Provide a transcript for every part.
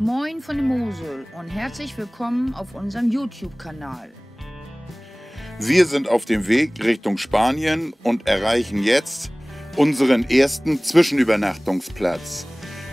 Moin von der Mosel und herzlich willkommen auf unserem YouTube-Kanal. Wir sind auf dem Weg Richtung Spanien und erreichen jetzt unseren ersten Zwischenübernachtungsplatz.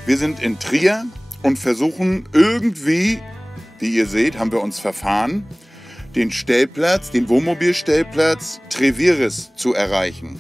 Wir sind in Trier und versuchen irgendwie, wie ihr seht, haben wir uns verfahren, den Stellplatz, den Wohnmobilstellplatz Treviris zu erreichen.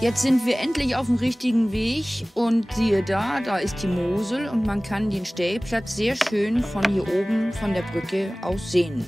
Jetzt sind wir endlich auf dem richtigen Weg und siehe da, da ist die Mosel und man kann den Stellplatz sehr schön von hier oben von der Brücke aus sehen.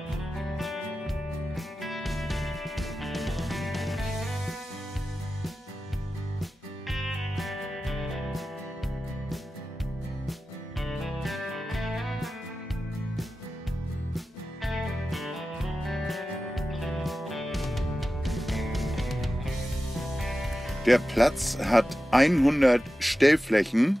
Der Platz hat 100 Stellflächen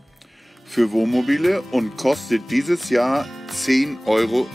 für Wohnmobile und kostet dieses Jahr 10,60 Euro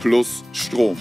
plus Strom.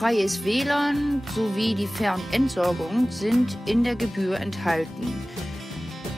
Freies WLAN sowie die Fernentsorgung sind in der Gebühr enthalten.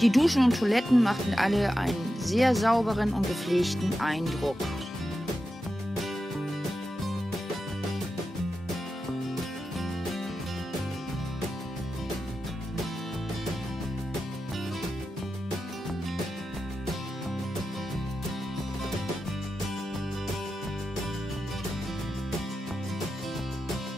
Die Duschen und Toiletten machten alle einen sehr sauberen und gepflegten Eindruck.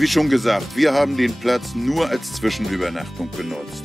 Wie schon gesagt, wir haben den Platz nur als Zwischenübernachtung benutzt.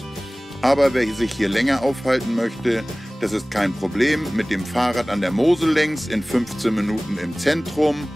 Aber wer sich hier länger aufhalten möchte, das ist kein Problem. Mit dem Fahrrad an der Mosel längs in 15 Minuten im Zentrum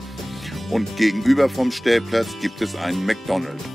und gegenüber vom Stellplatz gibt es einen McDonald's.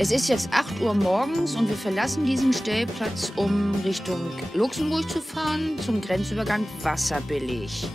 Es ist jetzt 8 Uhr morgens und wir verlassen diesen Stellplatz, um Richtung Luxemburg zu fahren, zum Grenzübergang Wasserbillig.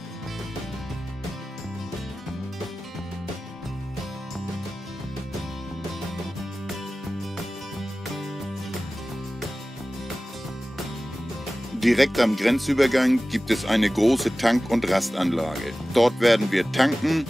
Direkt am Grenzübergang gibt es eine große Tank- und Rastanlage. Dort werden wir tanken,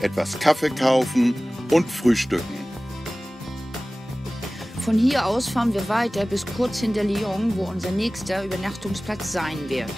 etwas Kaffee kaufen und frühstücken. Von hier aus fahren wir weiter bis kurz hinter Lyon, wo unser nächster Übernachtungsplatz sein wird.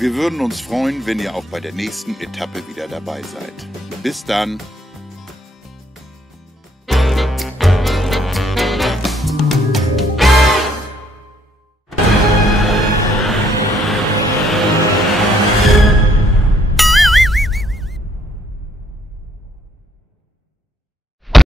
Wir würden uns freuen, wenn ihr auch bei der nächsten Etappe wieder dabei seid. Bis dann!